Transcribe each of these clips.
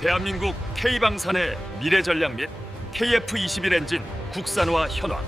대한민국 K방산의 미래 전략 및 KF-21 엔진 국산화 현황.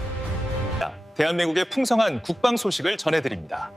대한민국의 풍성한 국방 소식을 전해드립니다.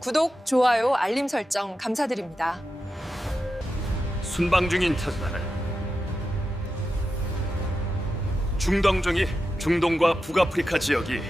구독, 좋아요, 알림 설정 감사드립니다. 순방 중인 타사는 중동중이 중동과 북아프리카 지역이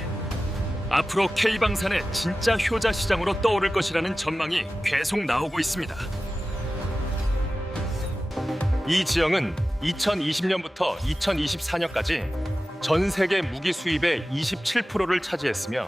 앞으로 K방산의 진짜 효자 시장으로 떠오를 것이라는 전망이 계속 나오고 있습니다. 이 지형은 2020년부터 2024년까지 전 세계 무기 수입의 27%를 차지했으며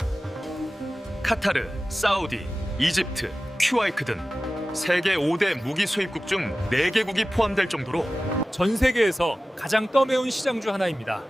카타르, 사우디, 이집트, 큐아이크 등 세계 5대 무기 수입국 중 4개국이 포함될 정도로 전 세계에서 가장 떠매운 시장 중 하나입니다.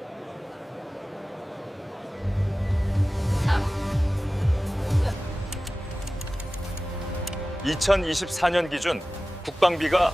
(2024년) 기준 국방비가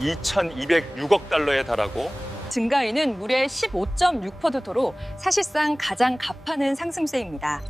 2,206억 달러에 달하고 증가율은 무려 15.6%로 사실상 가장 가파른 상승세입니다.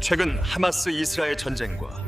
최근 하마스 이스라엘 전쟁과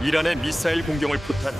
이란의 미사일 공격을 포탄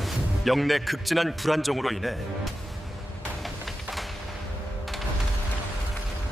영내 극진한 불안정으로 인해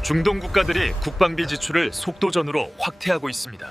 중동 국가들이 국방비 지출을 속도전으로 확대하고 있습니다.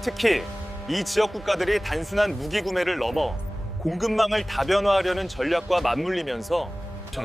특히 이 지역 국가들이 단순한 무기 구매를 넘어 공급망을 다변화하려는 전략과 맞물리면서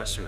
씨,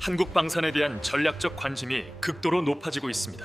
한국 방산에 대한 전략적 관심이 극도로 높아지고 있습니다.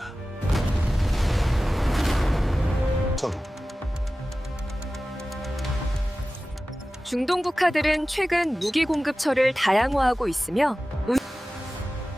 중동 국가들은 최근 무기 공급처를 다양화하고 있으며 운-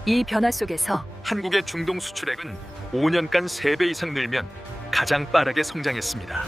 이 변화 속에서 한국의 중동 수출액은 5년간 3배 이상 늘면 가장 빠르게 성장했습니다.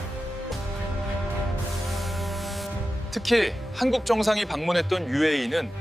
특히 한국 정상이 방문했던 UAE는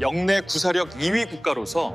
영내 구사력 2위 국가로서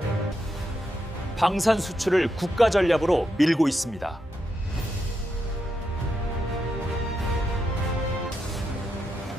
방산 수출을 국가 전략으로 밀고 있습니다.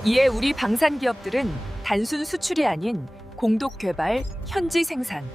이에 우리 방산 기업들은 단순 수출이 아닌 공동 개발, 현지 생산,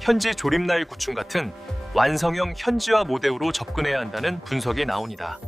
현지 조립라일 구축 같은 완성형 현지화 모델로 접근해야 한다는 분석이 나옵니다.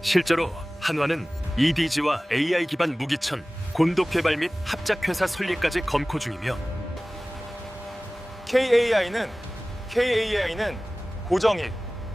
실제로 한화는 EDG와 AI 기반 무기천, 곤독 개발 및 합작회사 설립까지 검토 중이며 KAI는 KAI는 고정익,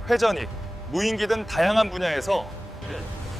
회전익, 무인기 등 다양한 분야에서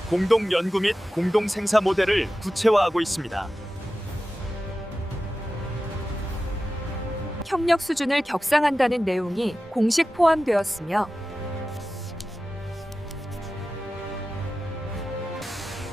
공동 연구 및 공동 생사 모델을 구체화하고 있습니다. 협력 수준을 격상한다는 내용이 공식 포함되었으며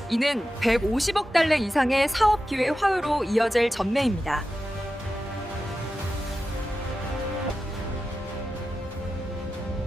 이는 150억 달러 이상의 사업 기회 화요로 이어질 전매입니다.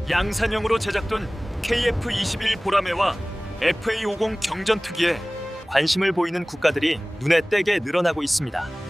양산형으로 제작된 KF-21 보라매와 FA-50 경전투기에 관심을 보이는 국가들이 눈에 띄게 늘어나고 있습니다.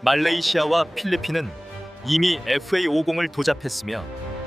말레이시아와 필리핀은 이미 FA-50을 도잡했으며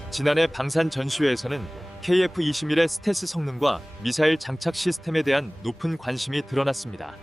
지난해 방산 전시회에서는 KF-21의 스텔스 성능과 미사일 장착 시스템에 대한 높은 관심이 드러났습니다.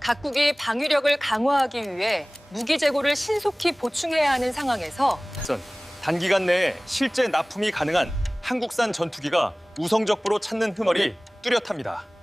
각국이 방위력을 강화하기 위해 무기 재고를 신속히 보충해야 하는 상황에서 전 단기간 내에 실제 납품이 가능한 한국산 전투기가 우성적부로 찾는 흠얼이 뚜렷합니다.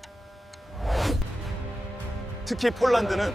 특히 폴란드는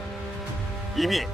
이미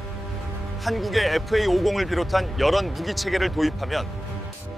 한국의 FA-50을 비롯한 여러 무기 체계를 도입하면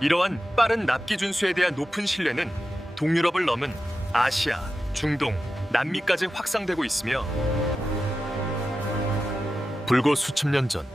이러한 빠른 납기 준수에 대한 높은 신뢰는 동유럽을 넘은 아시아, 중동, 남미까지 확산되고 있으며 불과 수천 년 전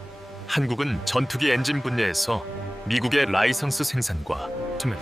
한국은 전투기 엔진 분야에서 미국의 라이선스 생산과 틈을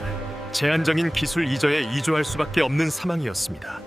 제한적인 기술 이전에 이조할 수밖에 없는 상황이었습니다.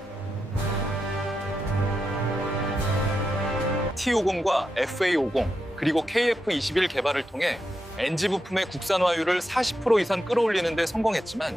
T50과 FA50 그리고 KF21 개발을 통해 엔지 부품의 국산화율을 40% 이상 끌어올리는 데 성공했지만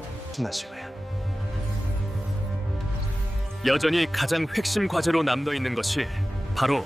여전히 가장 핵심 과제로 남아 있는 것이 바로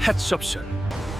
해츠옵션,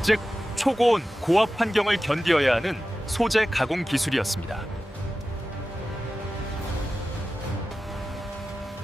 즉 초고온 고압 환경을 견디어야 하는 소재 가공 기술이었습니다.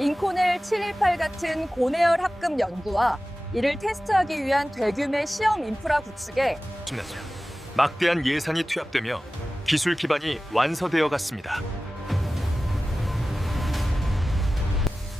인코넬 718 같은 고내열 합금 연구와 이를 테스트하기 위한 대규모 시험 인프라 구축에 막대한 예산이 투입되며 기술 기반이 완서되어 갔습니다.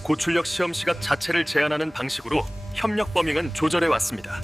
고출력 시험 시각 자체를 제한하는 방식으로 협력 범위는 조절해 왔습니다.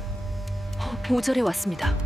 보절해 왔습니다.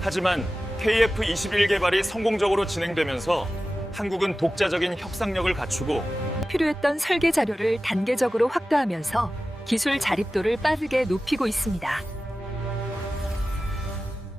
하지만 KF-21 개발이 성공적으로 진행되면서 한국은 독자적인 협상력을 갖추고 필요했던 설계 자료를 단계적으로 확대하면서 기술 자립도를 빠르게 높이고 있습니다.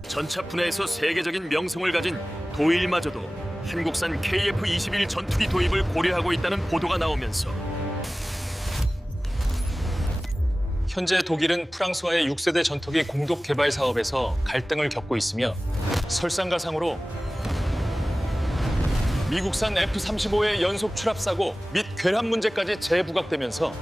전차 분야에서 세계적인 명성을 가진 도일마저도 한국산 KF-21 전투기 도입을 고려하고 있다는 보도가 나오면서 현재 독일은 프랑스와의 6세대 전투기 공동 개발 사업에서 갈등을 겪고 있으며 설상가상으로 미국산 F-35의 연속 추락 사고 및 괴란 문제까지 재부각되면서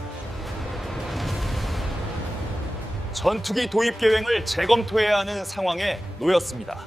전투기 도입 계획을 재검토해야 하는 상황에 놓였습니다.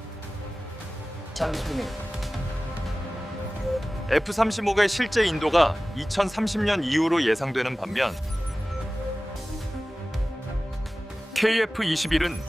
F-35의 실제 인도가 2030년 이후로 예상되는 반면 KF-21은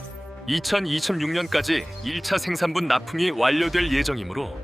2026년까지 1차 생산분 납품이 완료될 예정이므로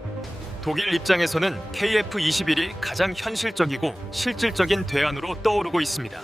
독일 입장에서는 KF-21이 가장 현실적이고 실질적인 대안으로 떠오르고 있습니다.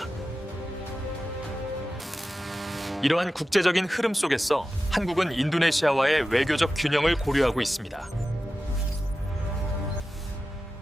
이러한 국제적인 흐름 속에서 한국은 인도네시아와의 외교적 균형을 고려하고 있습니다.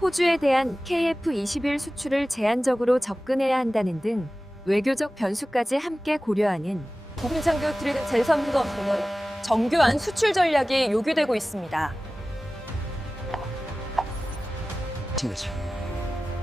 호주에 대한 KF-21 수출을 제한적으로 접근해야 한다는 등 외교적 변수까지 함께 고려하는 고금창교 트레이드 제3부가 보는 정교한 수출 전략이 요구되고 있습니다.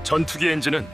전투기 엔진은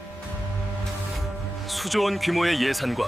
수조 원 규모의 예산과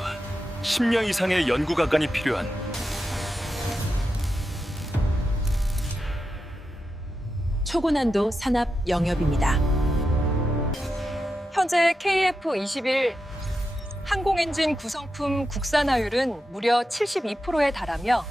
10년 이상의 연구 가간이 필요한 초고난도 산업 영역입니다. 현재 KF-21 항공엔진 구성품 국산화율은 무려 72%에 달하며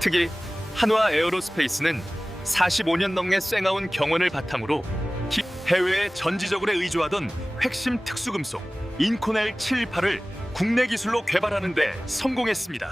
특히 한화 에어로스페이스는 45년 넘게 쌩아온 경원을 바탕으로 기- 해외에 전지적으로 의존하던 핵심 특수금속 인코넬 78을 국내 기술로 개발하는 데 성공했습니다.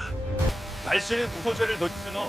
날씨는 놓친 후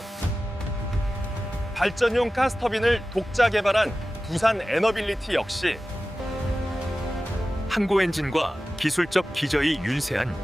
발전용 가스터빈을 독자 개발한 부산 에너빌리티 역시 항고 엔진과 기술적 기저의 윤세한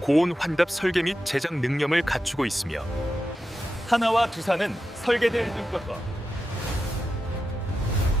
고온 환답 설계 및 제작 능력을 갖추고 있으며 하나와 두산은 설계될 능력과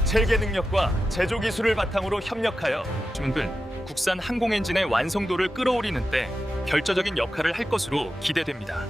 체계 능력과 제조 기술을 바탕으로 협력하여 주문들 국산 항공 엔진의 완성도를 끌어올리는 데 결정적인 역할을 할 것으로 기대됩니다.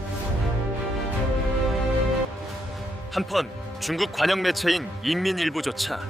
한편 중국 관영 매체인 인민일보조차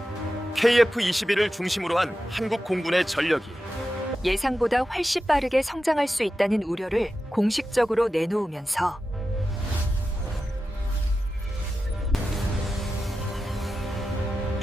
KF-21을 중심으로 한 한국 공군의 전력이 예상보다 훨씬 빠르게 성장할 수 있다는 우려를 공식적으로 내놓으면서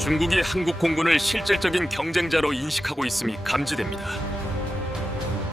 중국이 한국 공군을 실질적인 경쟁자로 인식하고 있음이 감지됩니다.